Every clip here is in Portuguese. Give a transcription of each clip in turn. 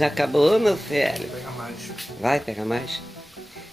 Já acabou, meu filho? Vou pegar mais. Vai pegar mais?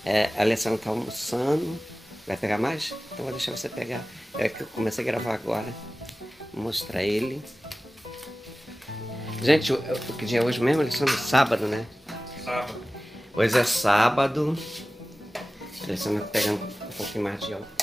É, a Alessandra tá almoçando. Vai pegar mais? Então vou deixar você pegar. É que eu comecei a gravar agora. Vou mostrar ele. Gente, o, que dia é hoje mesmo, Alessandra? Sábado, né? Sábado. Hoje é sábado. Alessandra tá pegando um pouquinho mais de álcool.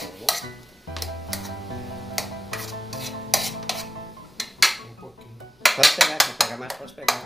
Pode pegar, quer pegar mais? Pode pegar.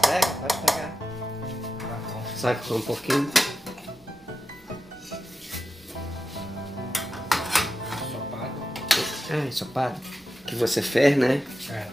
Pega, pode pegar. Sabe só um pouquinho? Ah, ensopado. Que você fez, né? É.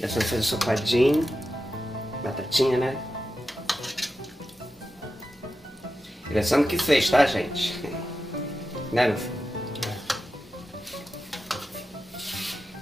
Essa fez ensopadinho. Batatinha, né? Alessandro que fez, tá, gente? Né, meu filho?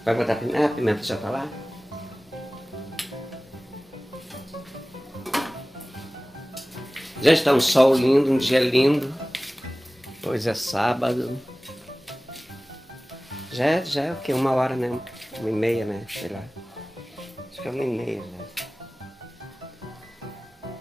Vai botar pimenta? Ah, a pimenta já tá lá? Já está um sol lindo, um dia lindo. Hoje é sábado. Já já é o quê? Uma hora, né? Uma e meia, né? Sei lá. Acho que é uma e meia, né?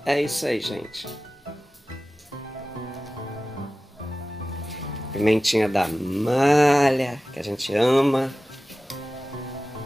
É isso aí, gente. Pimentinha da malha, que a gente ama.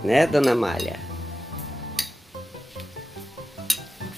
Né, dona Malha?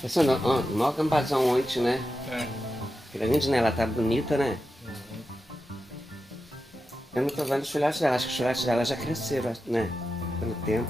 Essa não, ó, maior gambazão ontem, né? É. Grande, né? Ela tá bonita, né? Eu não tô vendo os filhotes dela, acho que os filhotes dela já cresceram, né? Pelo tempo.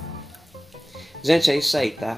Gente, é isso aí, tá?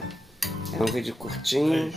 É um vídeo curtinho,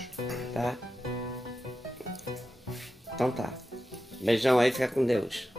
tá? Então tá. Beijão aí, fica com Deus.